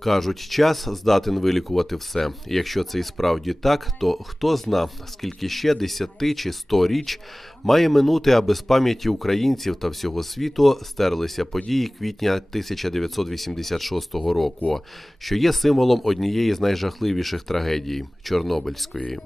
Кажуть, час здатен вилікувати все. Якщо це і справді так, то хто зна, скільки ще десяти чи сто річ має минути, аби з пам'яті українців та всього світу стерлися події квітня 1986 року, що є символом однієї з найжахливіших трагедій Чорнобильської.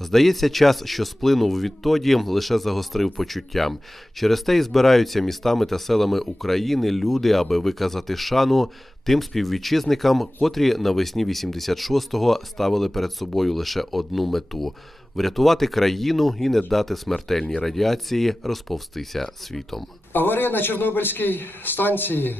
Здається, час, що сплинув відтоді, лише загострив почуття. Через те і збираються містами та селами України люди, аби виказати шану тим співвітчизникам, котрі навесні 86-го ставили перед собою лише одну мету врятувати країну і не дати смертельній радіації розповстися світом. Аварія на Чорнобильській станції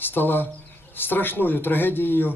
стала страшною трагедією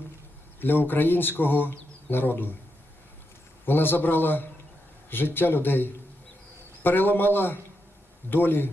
для українського народу. Вона забрала життя людей, переламала долі,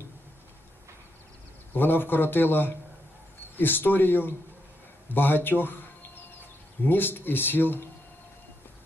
вона вкоротила історію багатьох міст і сіл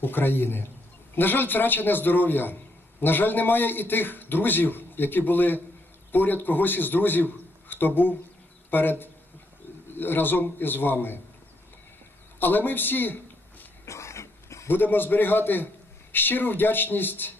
України. На жаль, втрачене здоров'я. На жаль, немає і тих друзів, які були поряд когось із друзів, хто був перед разом із вами. Але ми всі будемо зберігати щиру вдячність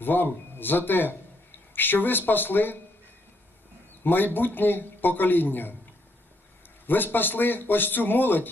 вам за те, що ви спасли майбутні покоління. Ви спасли ось цю молодь,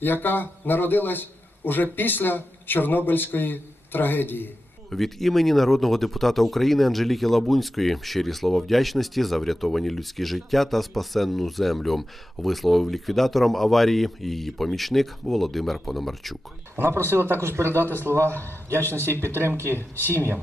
яка народилась уже після Чорнобильської трагедії. Від імені народного депутата України Анжеліки Лабунської щирі слова вдячності за врятовані людські життя та спасенну землю висловив ліквідаторам аварії її помічник Володимир Пономарчук. Вона просила також передати слова вдячності і підтримки сім'ям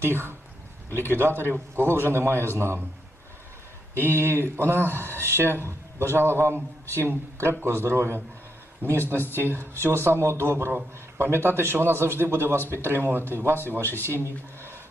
тих ліквідаторів, кого вже немає з нами. І вона ще бажала вам всім крепкого здоров'я, міцності, всього самого доброго. Пам'ятати, що вона завжди буде вас підтримувати, вас і ваші сім'ї.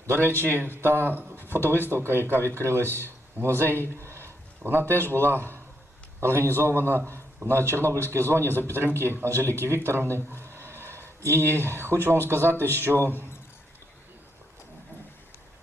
До речі, та фотовиставка, яка відкрилась в музеї, вона теж була організована на Чорнобильській зоні за підтримки Анжеліки Вікторовни. І хочу вам сказати, що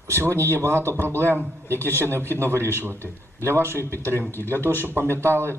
сьогодні є багато проблем, які ще необхідно вирішувати для вашої підтримки, для того, щоб пам'ятали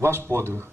ваш подвиг.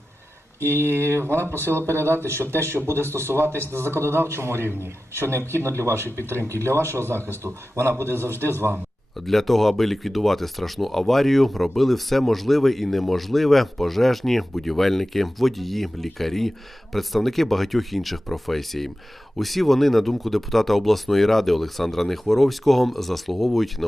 І вона просила передати, що те, що буде стосуватись на законодавчому рівні, що необхідно для вашої підтримки, для вашого захисту, вона буде завжди з вами. Для того, аби ліквідувати страшну аварію, робили все можливе і неможливе пожежні, будівельники, водії, лікарі, представники багатьох інших професій. Усі вони, на думку депутата обласної ради Олександра Нехворовського, заслуговують на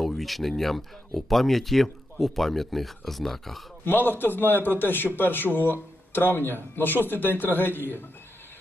увічнення у пам'яті у пам'ятних знаках. Мало хто знає про те, що 1 травня, на шостий день трагедії,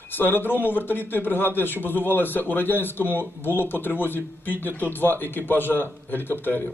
з аеродрому вертолітної бригади, що базувалася у радянському, було по тривозі піднято два екіпажа гелікоптерів.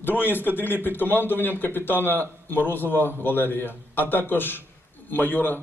Другий ескадрилі під командуванням капітана Морозова Валерія, а також майора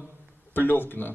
Пльовкіна.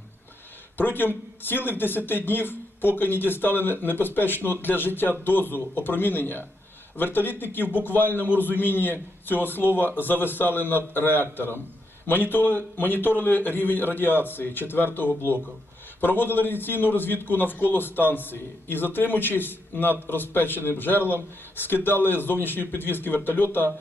Протягом цілих 10 днів, поки не дістали небезпечну для життя дозу опромінення, вертолітники в буквальному розумінні цього слова зависали над реактором, моніторили, моніторили рівень радіації четвертого блоку, проводили радіаційну розвідку навколо станції і, затримуючись над розпеченим жерлом, скидали з зовнішньої підвіски вертольота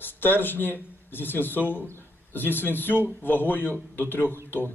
стержні зі свинцю, зі свинцю вагою до трьох тонн.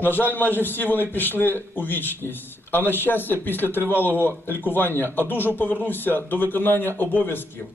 На жаль, майже всі вони пішли у вічність. А на щастя, після тривалого лікування одужав повернувся до виконання обов'язків.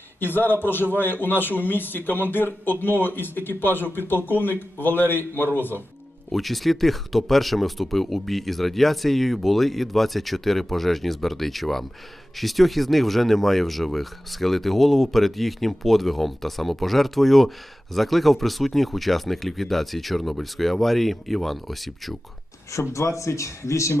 І зараз проживає у нашому місті командир одного із екіпажів підполковник Валерій Морозов. У числі тих, хто першими вступив у бій із радіацією, були і 24 пожежні з Бердичева. Шістьох із них вже немає в живих. Схилити голову перед їхнім подвигом та самопожертвою закликав присутніх учасник ліквідації Чорнобильської аварії Іван Осіпчук. щоб 28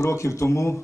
років тому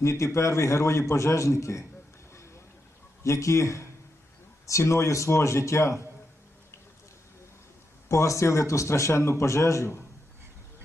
не ті перві герої пожежники, які ціною свого життя погасили ту страшенну пожежу,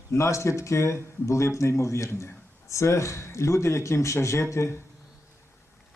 наслідки були б неймовірні. Це люди, яким ще жити,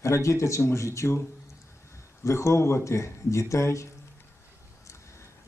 радіти цьому життю, виховувати дітей.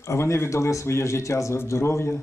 А вони віддали своє життя за здоров'я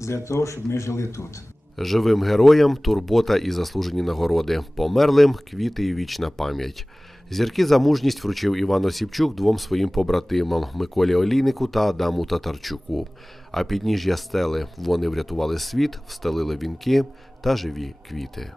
для того, щоб ми жили тут. Живим героям турбота і заслужені нагороди, померлим квіти і вічна пам'ять. Зірки за мужність вручив Іван Осіпчук двом своїм побратимам Миколі Олійнику та Адаму Татарчуку. А підніжжя стели вони врятували світ, встелили вінки та живі квіти.